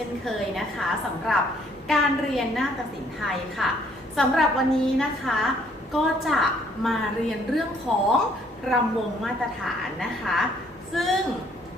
ช่นเคยนะคะสำหรับการเรียนนาฏศิลป์ไทยค่ะสำหรับวันนี้นะคะก็จะมาเรียนเรื่องของรำวงมาตรฐานนะคะ ซึ่ง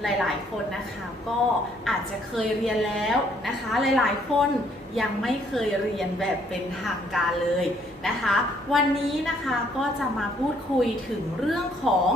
หลาย ๆ คนนะคะก็อาจจะเคยเรียนแล้วนะคะ หลายๆ คนยังไม่เคยเรียนแบบเป็นทางการเลยนะคะ วันนี้นะคะก็จะมาพูดคุยถึงเรื่องของ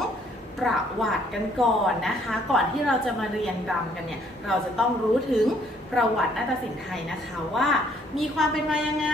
ประวัติกันก่อนนะคะ ก่อนที่เราจะมาเรียนรำกันเนี่ย เราจะต้องรู้ถึงประวัตินาฏศิลป์ไทยนะคะว่ามีความเป็นมายังไง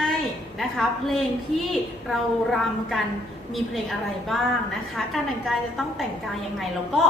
นะคะ เพลงที่เรารำกันมีเพลงอะไรบ้างนะคะ การแต่งกายจะต้องแต่งกายยังไงแล้วก็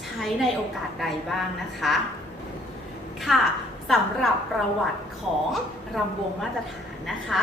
ใช้ในโอกาสใดบ้างนะคะ ค่ะสำหรับประวัติของรำวงมาตรฐานนะคะ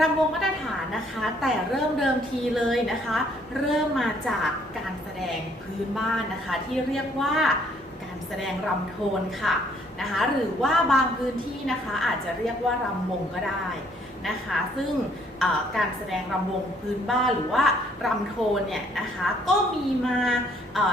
รำวงมาตรฐานนะคะ แต่เริ่มเดิมทีเลยนะคะ เริ่มมาจากการแสดงพื้นบ้านนะคะ ที่เรียกว่าการแสดงรำโทนค่ะนะคะ หรือว่าบางพื้นที่นะคะอาจจะเรียกว่ารำวงก็ได้นะคะ ซึ่งการแสดงรำวงพื้นบ้านหรือว่ารำโทนเนี่ยนะคะก็มีมา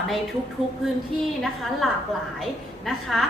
ในทุกๆพื้นที่นะคะหลากหลายนะคะ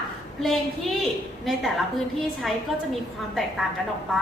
เพลงที่ในแต่ละพื้นที่ใช้ก็จะมีความแตกต่างกันออกไป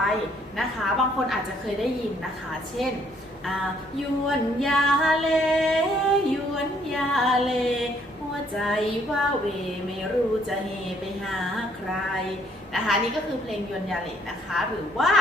นะคะ บางคนอาจจะเคยได้ยินนะคะ เช่นยวนยาเลยวนยาเล หัวใจว่าเวไม่รู้จะเฮไปหาใครนะคะนี่ก็คือเพลงยวนยาเลนะคะ หรือว่า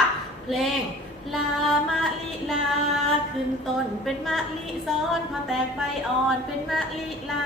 เพลงลามะลิลา ขึ้นต้นเป็นมะลิซ้อนพอแตกใบอ่อนเป็นมะลิลา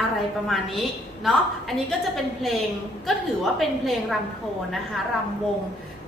อะไรประมาณนี้เนาะ อันนี้ก็จะเป็นเพลงก็ถือว่าเป็นเพลงรำโทนนะคะรำวง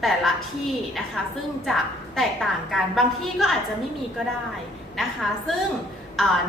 แต่ละที่นะคะ ซึ่งจะแตกต่างกันบางที่ก็อาจจะไม่มีก็ได้นะคะ ซึ่ง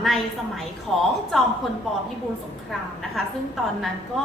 ในสมัยของจอมพลปพิบูลสงครามนะคะ ซึ่งตอนนั้นก็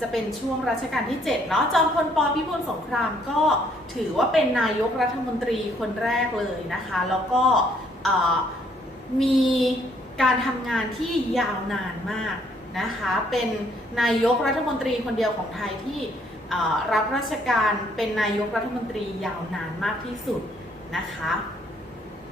จะเป็นช่วงรัชกาลที่7เนาะจอมพลปพิบูลสงครามก็ถือว่าเป็นนายกรัฐมนตรีคนแรกเลยนะคะ แล้วก็มี การทำงานที่ยาวนานมากนะคะ เป็นนายกรัฐมนตรีคนเดียวของไทยที่รับราชการเป็นนายกรัฐมนตรียาวนานมากที่สุดนะคะ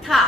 ค่ะ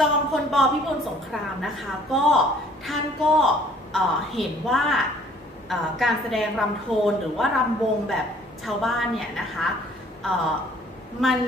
จอมพลปพิบูลสงครามนะคะก็ท่านก็เห็นว่าการแสดงรำโทนหรือว่ารำวงแบบชาวบ้านเนี่ยนะคะมัน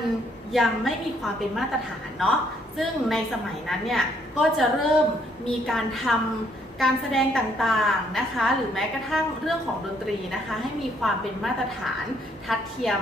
ยังไม่มีความเป็นมาตรฐานเนาะ ซึ่งในสมัยนั้นเนี่ยก็จะเริ่มมีการทำการแสดงต่างๆนะคะ หรือแม้กระทั่งเรื่องของดนตรีนะคะ ให้มีความเป็นมาตรฐานทัดเทียม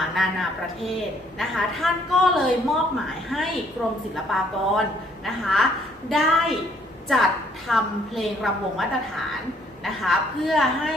านานาประเทศนะคะ ท่านก็เลยมอบหมายให้กรมศิลปากรนะคะ ได้จัดทำเพลงรำวงมาตรฐานนะคะ เพื่อให้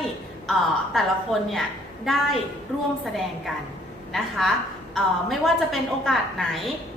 แต่ละคนเนี่ยได้ร่วมแสดงกันนะคะ ไม่ว่าจะเป็นโอกาสไหน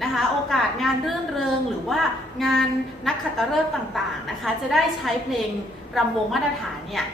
นะคะ โอกาสงานรื่นเริงหรือว่างานนักขัตฤกษ์ต่างๆนะคะ จะได้ใช้เพลงรำวงมาตรฐานเนี่ย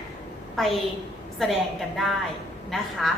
ไปแสดงกันได้นะคะ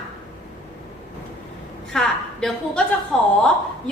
ค่ะ เดี๋ยวครูก็จะขอ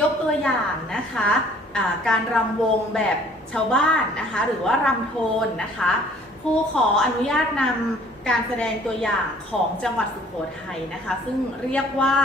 ยกตัวอย่างนะคะอ่าการรำวงแบบชาวบ้านนะคะ หรือว่ารำโทนนะคะ ครูขออนุญาตนำการแสดงตัวอย่างของจังหวัดสุโขทัยนะคะ ซึ่งเรียกว่า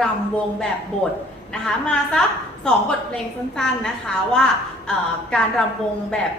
รำวงแบบบทนะคะ มาสักสองบทเพลงสั้นๆนะคะว่าการรำวงแบบ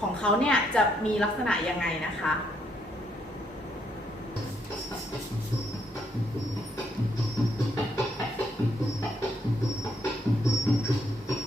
ของเขาเนี่ยจะมีลักษณะยังไงนะคะ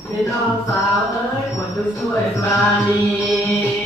พี่น้องสาวเอ้ยคนช่วยปราณีมารำสิมา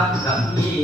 รักับพี่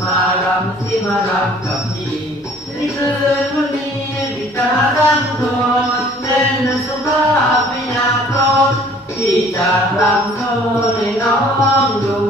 มารำสิมารักับพี่นี่คืนวันนี้พี่จะรังตัวเป็นสุภาพไม่นาพร้อมพี่จะรำเธอในน้องดู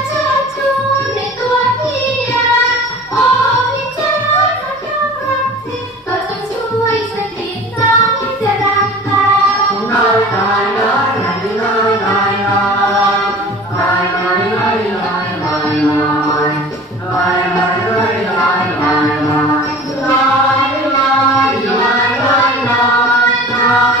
Bye.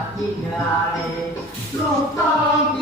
Tatti grani, lontani.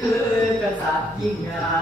คือกษัตริย์ยิ่งใหญ่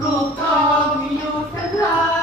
ลูกทองอยู่ทั้งหลาย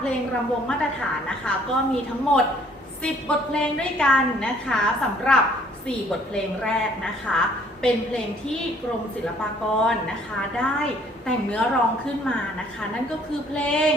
เพลงรำวงมาตรฐานนะคะ ก็มีทั้งหมด 10 บทเพลงด้วยกันนะคะสำหรับ 4 บทเพลงแรกนะคะ เป็นเพลงที่กรมศิลปากรนะคะ ได้แต่งเนื้อร้องขึ้นมานะคะ นั่นก็คือเพลง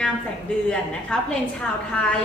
งามแสงเดือนนะคะ เพลงชาวไทย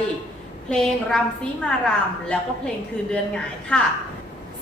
เพลงรำซีมารำแล้วก็เพลงคืนเดือนหงายค่ะ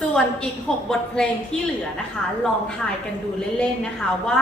ส่วนอีก 6 บทเพลงที่เหลือนะคะ ลองทายกันดูเล่นๆนะคะว่า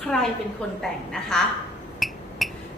ใครเป็นคนแต่งนะคะ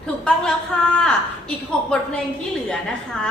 ถูกต้องแล้วค่ะ อีก 6 บทเพลงที่เหลือนะคะ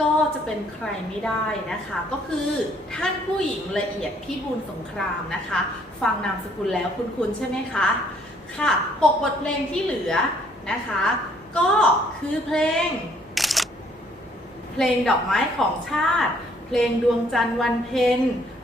ก็จะเป็นใครไม่ได้นะคะ ก็คือท่านผู้หญิงละเอียดพี่บุญสงครามนะคะ ฟังนามสกุลแล้วคุณคุณใช่ไหมคะ ค่ะ6บทเพลงที่เหลือนะคะ ก็คือเพลง เพลงดอกไม้ของชาติ เพลงดวงจันทร์วันเพ็ญ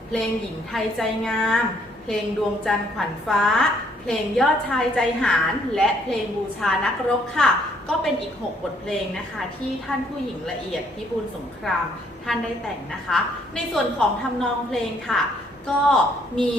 เพลงหญิงไทยใจงาม เพลงดวงจันทร์ขวัญฟ้า เพลงยอดชายใจหาร และเพลงบูชานักรบค่ะ ก็เป็นอีก 6 บทเพลงนะคะ ที่ท่านผู้หญิงละเอียดพิบูลสงครามท่านได้แต่งนะคะ ในส่วนของทำนองเพลงค่ะ ก็มี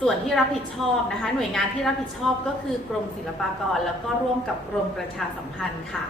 ส่วนที่รับผิดชอบนะคะ หน่วยงานที่รับผิดชอบก็คือกรมศิลปากร แล้วก็ร่วมกับกรมประชาสัมพันธ์ค่ะ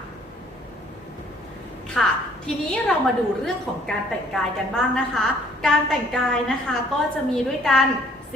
ค่ะทีนี้เรามาดูเรื่องของการแต่งกายกันบ้างนะคะ การแต่งกายนะคะก็จะมีด้วยกัน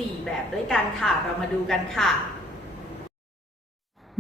4 แบบด้วยกันค่ะ เรามาดูกันค่ะ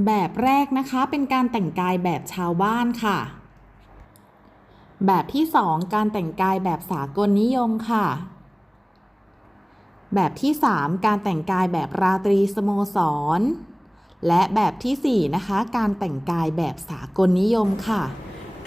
แบบแรกนะคะเป็นการแต่งกายแบบชาวบ้านค่ะ แบบที่ 2 การแต่งกายแบบสากลนิยมค่ะ แบบที่ 3 การแต่งกายแบบราตรีสโมสร และแบบทีสี่4 นะคะ การแต่งกายแบบสากลนิยมค่ะ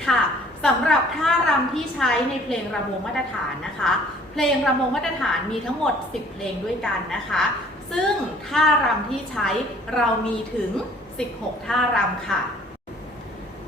ค่ะสำหรับท่ารำที่ใช้ในเพลงรำวงมาตรฐานนะคะ เพลงรำวงมาตรฐานมีทั้งหมด 10 เพลงด้วยกันนะคะ ซึ่งท่ารำที่ใช้เรามีถึง 16 ท่ารำค่ะ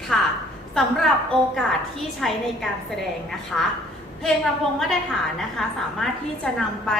ค่ะสำหรับโอกาสที่ใช้ในการแสดงนะคะ เพลงรำวงมาตรฐานนะคะ สามารถที่จะนำไป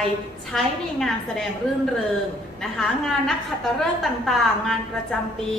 ใช้ในงานแสดงรื่นเริงนะคะ งานนักขัตฤกษ์ต่างๆ งานประจำปี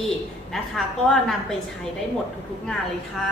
นะคะ ก็นำไปใช้ได้หมดทุกๆงานเลยค่ะ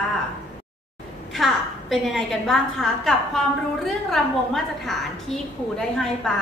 ค่ะ เป็นยังไงกันบ้างคะ กับความรู้เรื่องรำวงมาตรฐานที่ครูได้ให้ไป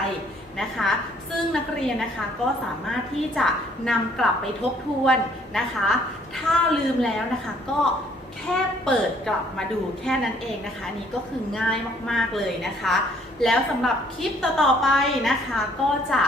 นะคะ ซึ่งนักเรียนนะคะก็สามารถที่จะนำกลับไปทบทวนนะคะ ถ้าลืมแล้วนะคะก็แค่เปิดกลับมาดูแค่นั้นเองนะคะอันนี้ก็คือง่ายมากๆเลยนะคะ แล้วสำหรับคลิปต่อๆไปนะคะก็จะ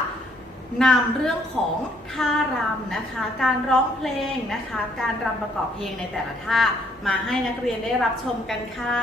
นำเรื่องของท่ารำนะคะ การร้องเพลงนะคะ การรำประกอบเพลงในแต่ละท่า มาให้นักเรียนได้รับชมกันค่ะ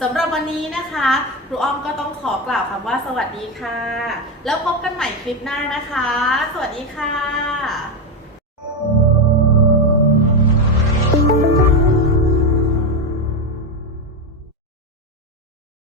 สำหรับวันนี้นะคะครูอ้อมก็ต้องขอกล่าวคำว่าสวัสดีค่ะ แล้วพบกันใหม่คลิปหน้านะคะ สวัสดีค่ะ